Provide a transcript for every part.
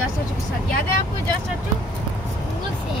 एजाज चाचू के साथ याद है आपको एजाज चाचू स्कूल से।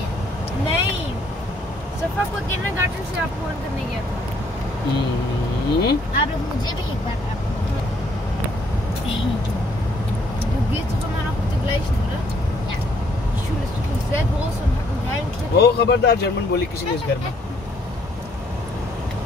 नहीं। सफ़ा को किन्ना गार्डन से आप फ़ोन करने गया था। हम्म। आप लोग मुझे भी एक बार Du gehst immer noch mit der gleichen, oder? Ja. Die Schule ist wirklich sehr groß und hat einen खबरदार जर्मन बोली किसी ने इस घर में।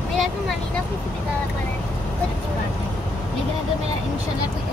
मेरा तो मनीना कुछ भी ज़्यादा पड़ा है। बात है लेकिन अगर मेरा इंशाल्लाह कोई